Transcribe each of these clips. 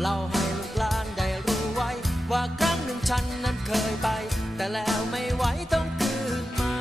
เล่าให้ลูกหลานได้รู้ไว้ ว่าครั้งหนึ่งฉันนั้นเคยไป แต่แล้วไม่ไหวต้องคืนมา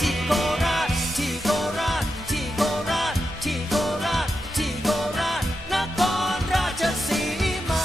ที่โคราชที่โคราชที่โคราชที่โคราชที่โคราชนครราชสีมา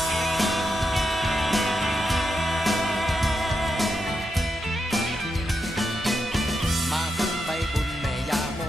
มาพึ่งใบบุญแม่ยาโม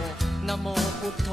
นโมพุทโธ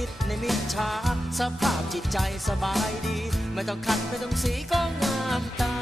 คิดในมิจฉาสภาพจิตใจสบายดี ไม่ต้องขัดไม่ต้องสีก็งามตา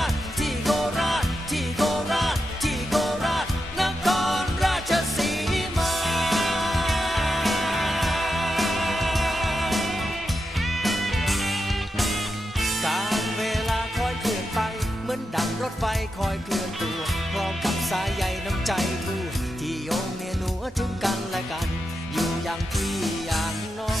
อย่างพี่อย่างน้อง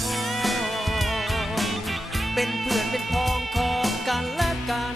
เป็นเพื่อนเป็นพ้องของกันและกัน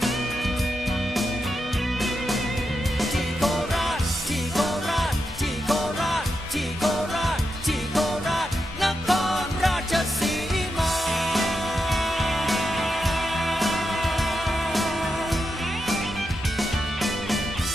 ที่โคราชที่โคราชที่โคราชที่โคราชที่โคราชนครราชสีมา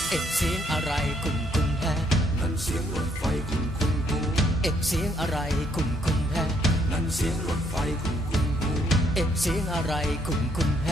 เอ็ดเสียงอะไรคุณคุณแฮนั่นเสียงรถไฟคุณคุณหู เอ็ดเสียงอะไรคุ้มคุ้มแฮนั่นเสียงรถไฟคุ้มคุ้มหูเอ็ดเสียงอะไรคุ้มคุ้มแฮ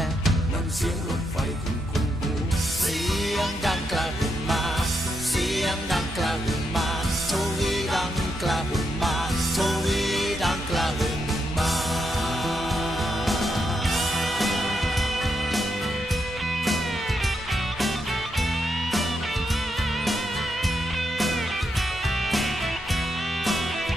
นั่นเสียงรถไฟคุ้มคุ้มหู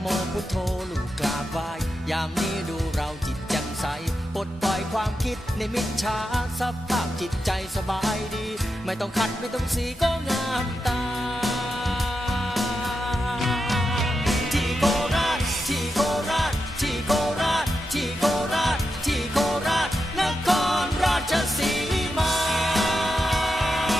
โมพุทโธลูกกราบไหว้ยามนี้ดูเราจิตแจ่มใสปลดปล่อยความคิดในมิจฉาสภาพจิตใจสบายดี ไม่ต้องขัดไม่ต้องสีก็งามตา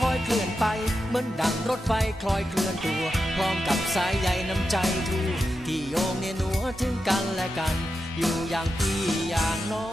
คอยเคลื่อนไปเหมือนดังรถไฟคลอยเคลื่อนตัว พร้อมกับสายใยน้ำใจทูที่โยงเนี่ยหนัวถึงกันและกัน อยู่อย่างพี่อย่างน้อ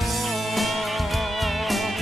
ง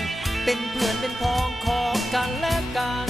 เป็นเพื่อนเป็นพ้องของกันและกัน